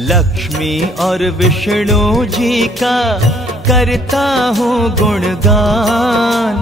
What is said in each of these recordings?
लक्ष्मी और विष्णु जी का करता हूँ गुणगान।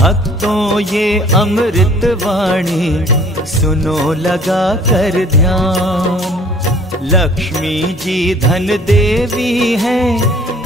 भक्तों, ये अमृत वाणी सुनो लगा कर ध्यान। लक्ष्मी जी धन देवी है,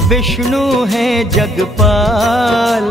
विष्णु है जगपाल।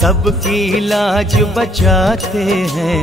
सबकी लाज बचाते हैं,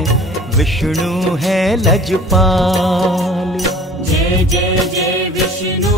विष्णु है लजपाल। जय जय जय विष्णु,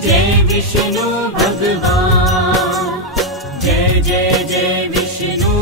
जय विष्णु भगवान। जय जय जय विष्णु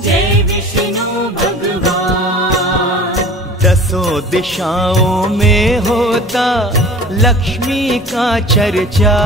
जय विष्णु भगवान। दसों दिशाओं में होता लक्ष्मी का चर्चा।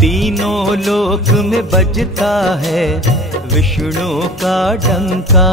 तीनों लोक में बजता है विष्णु का डंका।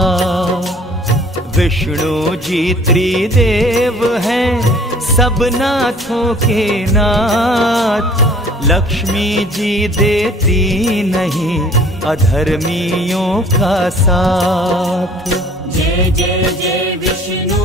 विष्णु जी त्रिदेव हैं, सब नाथों के नाथ। लक्ष्मी जी देती नहीं, अधर्मियों का साथ। जय जय जय विष्णु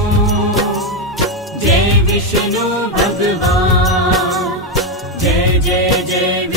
जय विष्णु भगवान। जय जय जय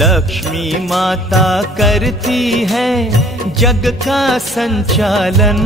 लक्ष्मी माता करती है जग का संचालन।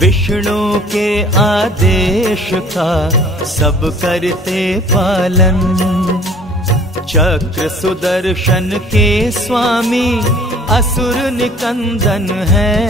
विष्णु के आदेश का सब करते पालन। चक्र सुदर्शन के स्वामी असुर निकंदन है।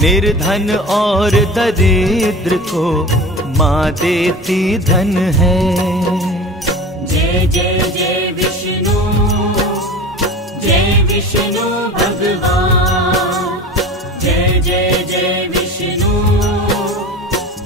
निर्धन और दरिद्र को माँ देती धन है। जय जय जय। विष्णु भगवान। जय जय जय विष्णु।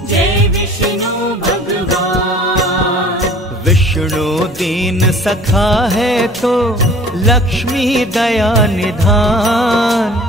जय विष्णु भगवान। विष्णु दीन सखा है तो लक्ष्मी दया निधान।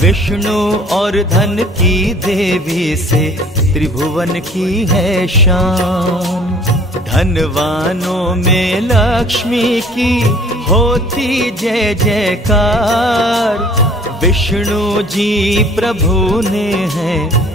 विष्णु और धन की देवी से त्रिभुवन की है शान। धनवानों में लक्ष्मी की होती जय जयकार। विष्णु जी प्रभु ने है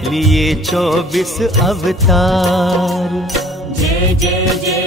लिए चौबीस अवतार। जय जय जय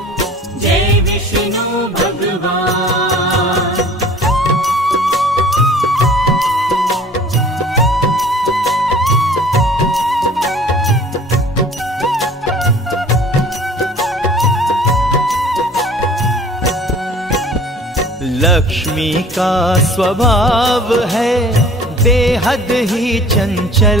लक्ष्मी का स्वभाव है, बेहद ही चंचल।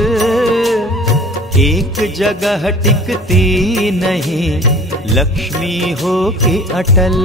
एक जगह टिकती नहीं, लक्ष्मी हो के अटल।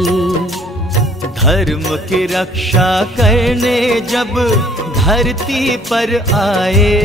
धर्म की रक्षा करने जब धरती पर आए,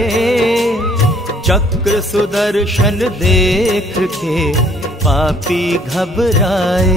चक्र सुदर्शन देख के पापी घबराए।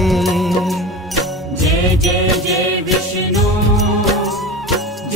जय जय जय।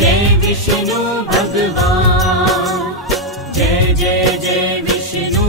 जय विष्णु भगवान। जय जय जय विष्णु।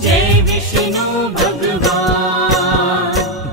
जय विष्णु भगवान।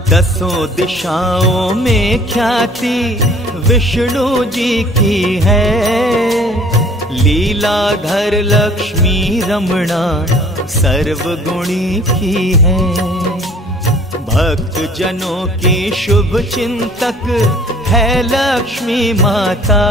दसों दिशाओं में ख्याति विष्णु जी की है। लीला घर लक्ष्मी रमणा सर्वगुणी की है। भक्त जनों की शुभ चिंतक है लक्ष्मी माता।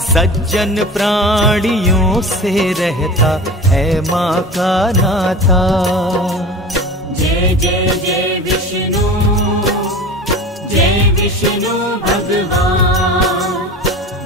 सज्जन प्राणियों से रहता है माँ का नाता। जय जय जय विष्णु जय विष्णु भगवान।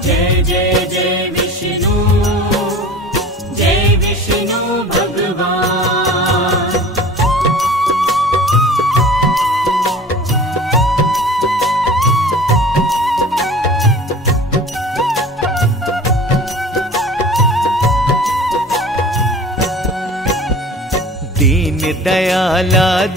जय जय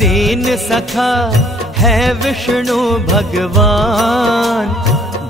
दीन सखा है विष्णु भगवान।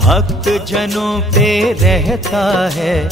भक्त जनों पे रहता है,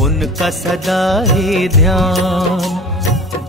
उनका सदा ही ध्यान।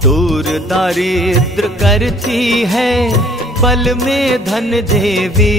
दूर दारिद्र करती है, पल में धन देवी।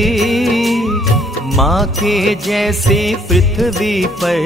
माँ के जैसे पृथ्वी पर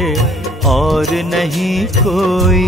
और नहीं कोई।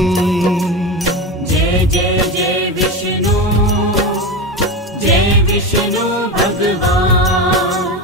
जय जय जय विष्णु भगवान।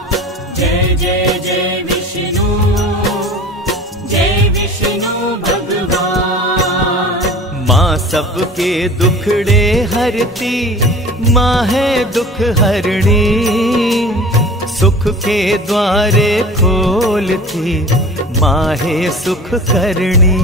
जय जय जय विष्णु। जय विष्णु भगवान। माँ सबके दुखड़े हरती, माँ है दुख हरणी। सुख के द्वारे खोलती, माँ है सुख करणी।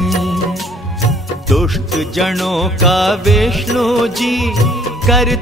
दुष्ट जनों का विष्णु जी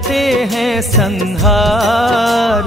करते हैं संहार।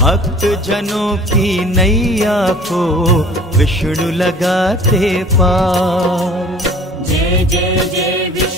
भक्त जनों की नैया को विष्णु लगाते पार। जय जय जय विष्णु।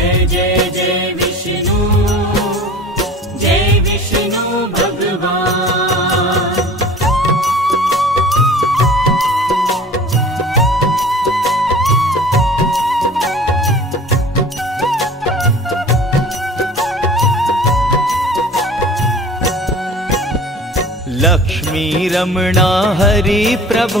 लक्ष्मी रमणा हरि प्रभु,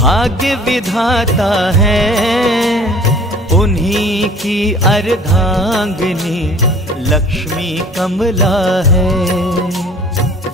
भाग्य विधाता है। उन्हीं की अर्धांगिनी लक्ष्मी कमला है।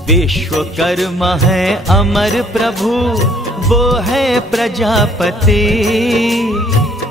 विश्वकर्मा है अमर प्रभु, वो है प्रजापति।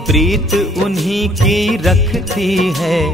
प्रीत उन्हीं की रखती है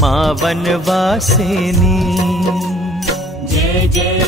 माँ वनवासिनी जय जय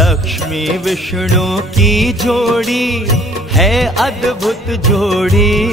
लक्ष्मी विष्णु की जोड़ी है अद्भुत जोड़ी।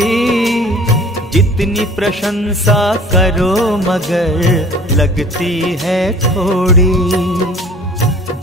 जितनी प्रशंसा करो मगर लगती है थोड़ी।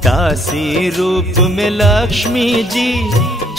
दासी रूप में लक्ष्मी जी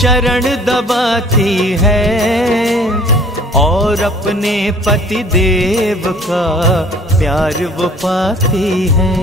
चरण दबाती है और अपने पति देव का प्यार वो पाती है।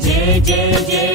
जय जय जय।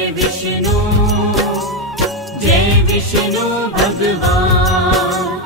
विष्णु भगवान।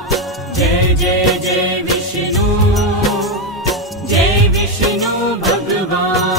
जय जय जय विष्णु। जय विष्णु भगवान।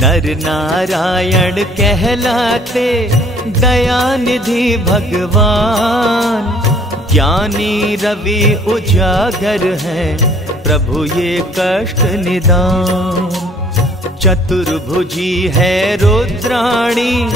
नर नारायण कहलाते दयानिधि भगवान। ज्ञानी रवि उजागर है, प्रभु ये कष्ट निदान। चतुर्भुजी है रुद्राणी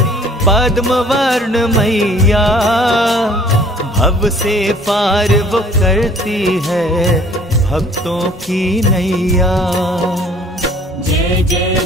पद्म वर्ण मैया। भव से पार वो करती है भक्तों की नैया। जय जय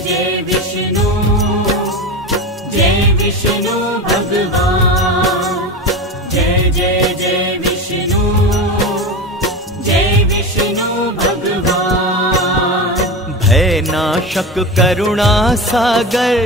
नाशक करुणा सागर,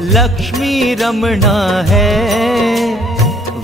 लक्ष्मी रमणा है।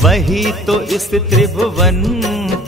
वही तो इस त्रिभुवन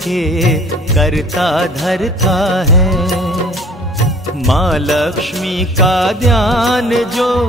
के करता धरता है। माँ लक्ष्मी का ध्यान जो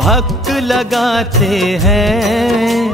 भक्त लगाते हैं,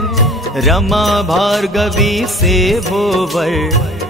रमा भार्गवी से वो वर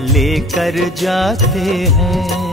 लेकर जाते हैं।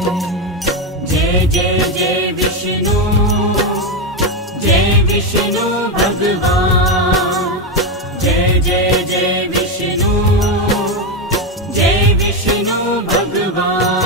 जय जय जय विष्णु। विष्णु भगवान। जय जय जय विष्णु। जय विष्णु भगवान।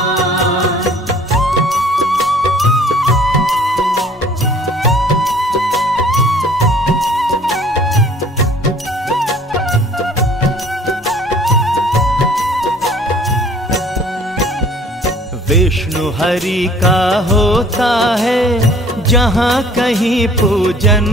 विष्णु हरि का होता है जहाँ कहीं पूजन,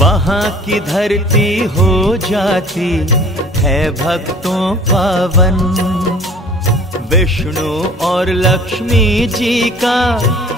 वहाँ की धरती हो जाती है भक्तों पावन। विष्णु और लक्ष्मी जी का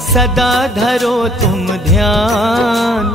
सदा धरो तुम ध्यान।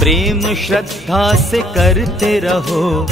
प्रेम श्रद्धा से करते रहो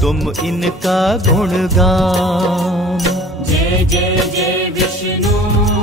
तुम इनका गुणगान। जय जय जय विष्णु।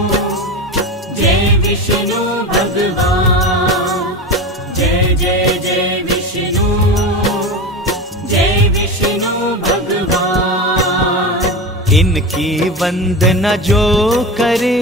इनकी वंदना जो करे,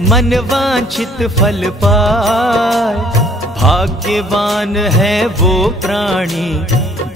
मन वांछित फल पाए। भाग्यवान है वो प्राणी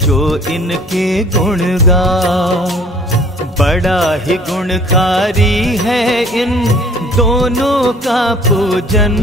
जो इनके गुण गाए। बड़ा ही गुणकारी है इन दोनों का पूजन।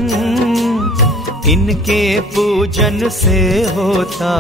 इनके पूजन से होता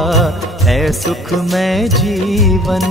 है सुखमय जीवन।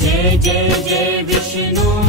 जय जय जय विष्णु।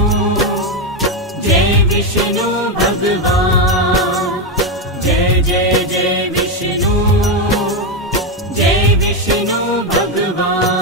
विष्णु भगवान। जय जय जय विष्णु। जय विष्णु भगवान।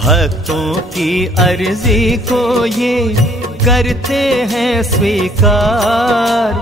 भक्तों की अर्जी को ये करते हैं स्वीकार।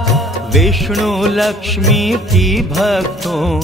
विष्णु लक्ष्मी की भक्तों,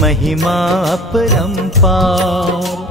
महिमा अपरंपार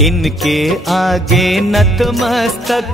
इनके आगे नतमस्तक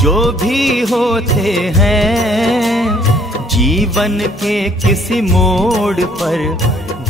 जो भी होते हैं, जीवन के किसी मोड़ पर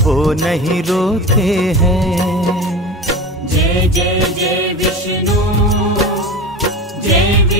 वो नहीं रोते हैं। जय जय जय विष्णु।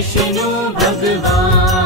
विष्णु भगवान।